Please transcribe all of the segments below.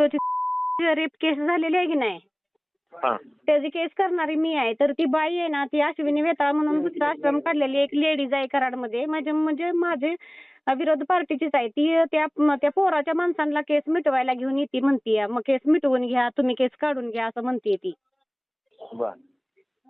एकशे रेप केस झालेली आहे की नाही? हा. त्याची केस करणारी मी आहे. तर ती बाई आहे ना ती अश्विनी वेताळ म्हणून दुसरा आश्रम काढलेली एक लेडीज आहे कराडमध्ये. म्हणजे म्हणजे माझे विरोध पार्टीचीच आहे. ती त्या त्या पोराच्या माणसांना केस मिटवायला घेऊन येते म्हणतीये. मग केस मिटवून घ्या तुम्ही केस काढून घ्या असं म्हणतीये ती. बर.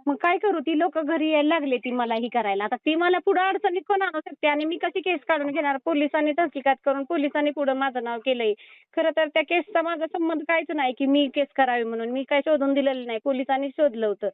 मग काय करू? ती लोक घरी यायला लागले ती मला ही करायला. आता ती मला पुढे अडचणीत कोण आणू शकते? आणि मी कशी केस काढून घेणार? पोलिसांनी तहकीकात करून पोलिसांनी पुढे माझं नाव केलंय. खरं तर त्या केसचा माझा संबंध काहीच नाही की मी केस करावी म्हणून. मी काय शोधून दिलेलं नाही. पोलिसांनी शोधलं होतं.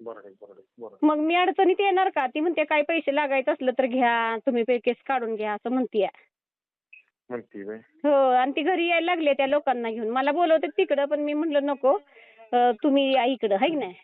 बरोबर बरोबर बरोबर मग मी अडचणीत येणार का? ती म्हणते काय पैसे लागायचं असलं तर घ्या. तुम्ही केस काढून घ्या असं म्हणतीये. म्हणते. हो आणि ती घरी यायला लागले त्या लोकांना घेऊन. मला बोलवते तिकडं पण मी म्हणलं नको. अं, तुम्ही या इकडं. हाय की नाही.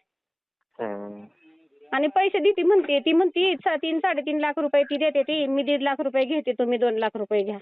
आणि पैसे देते म्हणते ती म्हणते सा- तीन साडेतीन लाख रुपये ती देते ती मी दीड लाख रुपये घेते तुम्ही दोन लाख रुपये घ्या.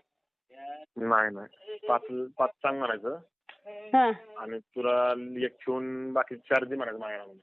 नाही नाही. पाच पाच सांग म्हणायचं. हा. आणि तुला एक ठेवून बाकी चार दे म्हणायचं माझ्या नावाने.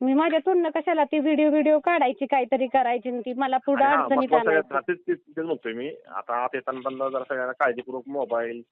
मी माझ्या तोंडनं कशाला ती व्हिडिओ व्हिडिओ काढायची काहीतरी करायची आणि ती मला पुढे आणि हा, अडचणीत महत्वाचं आणायची. आहे, हा, तेच तेच तेच म्हणतोय मी. आता आत येताना पण जरा सगळ्यांना काळजीपूर्वक मोबाईल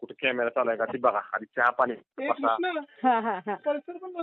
कुठे कॅमेरा चालू आहे का ते बघा. आधी चहा पाणी बसा. हा हा हा.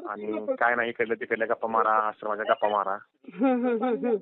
आणि काय नाही इकडल्या तिकडल्या गप्पा मारा आश्रमाच्या गप्पा मारा. हम्म, हम्म, हम्म, हम्म.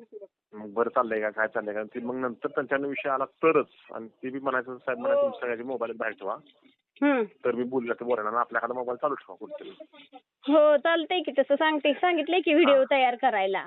मग बरं चाललंय का? काय चाललंय का? ते मग नंतर त्यांच्यानं विषय आला तरच. आणि ते बी म्हणायचं साहेब म्हणायचं तुमच्या सगळ्याचे मोबाईल बाहेर ठेवा. हम्म. तर मी बोलला ते बोलणार आणि आपल्याकडे मोबाईल चालू ठेवा कुठेतरी. हो चालतंय की. तसं सांगते सांगितलंय की व्हिडिओ तयार करायला.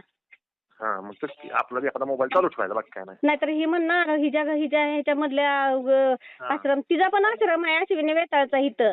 हा मग तेच की आपला बी एखादा मोबाईल चालू ठेवायचा बाकी काय नाही. नाहीतर ही म्हणणार हिच्या हिच्या ह्याच्यामधल्या अं, आश्रम तिचा पण आश्रम आहे अश्विनी वेताळचा इथं.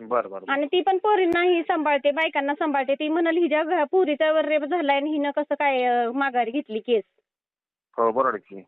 बरं बरं आणि ती पण पोरींना ही सांभाळते बायकांना सांभाळते. ती म्हणाल हिच्या घ- पोरीचा वर रेप झालाय आणि हिनं कसं काय अं, माघारी घेतली केस. हो बरोबर आहे की.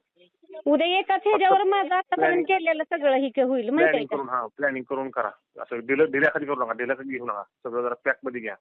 उद्या एकाच ह्याच्यावर माझं आतापर्यंत केलेलं सगळं ही के होईल प्लॅनिंग का? करून हा प्लॅनिंग करून करा. असं डिले डिल्याखाली करू नका डिल्याखाली घेऊ नका. सगळं जरा पॅकमध्ये घ्या.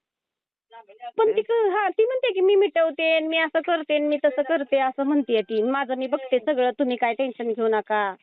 पण ती क- हा ती म्हणते की मी मिटवते मी असं करते मी तसं करते असं म्हणते ती. माझं मी बघते सगळं तुम्ही काय टेन्शन घेऊ नका.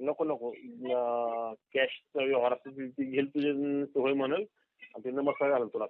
नको नको. कॅश व्यवहार असतो ती ती घेईल तुझे होय म्हणेल आणि घालेल तुला.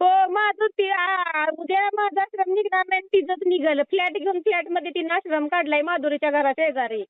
हो माझं ती आ, उद्या माझा आश्रम निघणार नाही आणि तिचंच निघाल. फ्लॅट घेऊन फ्लॅटमध्ये तिने आश्रम काढलाय माधुरीच्या घराच्या शेजारी.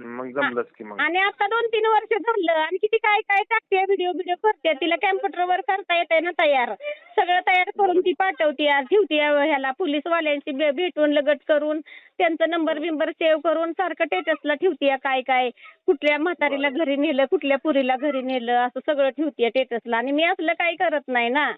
मग जमलंच की मग. आणि आता दोन तीन वर्ष झालं आणि किती काय काय टाकते व्हिडिओ व्हिडिओ करते तिला कॅम्प्युटरवर करता येते ना तयार. सगळं तयार करून ती पाठवते ठेवते ह्याला पोलीसवाल्यांशी भे- भेटून लगट करून त्यांचा नंबर बिंबर सेव्ह करून सारखं स्टेटसला ठेवते काय काय. कुठल्या म्हातारीला घरी नेलं कुठल्या पुरीला घरी नेलं असं सगळं ठेवते स्टेटसला आणि मी असलं काही करत नाही ना.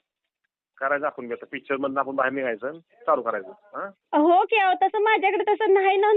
करायचं आपण पिक्चर मधनं आपण बाहेर निघायचं चालू करायचं हा? हो की अहो तसं माझ्याकडे तसं नाही ना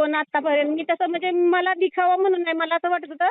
कोण आतापर्यंत? मी तसं म्हणजे मला दिखावा म्हणून नाही मला असं वाटत होतं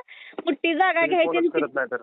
मोठी जागा घ्यायची आणि करत नाही तर.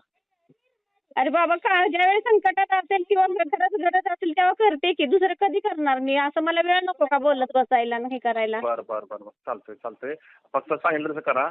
अरे बाबा का ज्यावेळी संकटात असेल किंवा खरंच गरज असेल तेव्हा करते की दुसरं कधी करणार मी? असं मला वेळ नको का बोलत बसायला नाही करायला? बर बर बर बर. चालतंय चालतंय. फक्त सांगितलं तसं करा.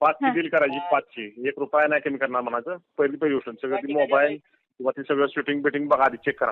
पाचची हा. डील करायची पाचची. एक रुपया नाही कमी करणार म्हणायचं. पहिली पहिली गोष्ट सगळं ती मोबाईल किंवा ते सगळं शूटिंग बिटिंग बघा आधी चेक करा.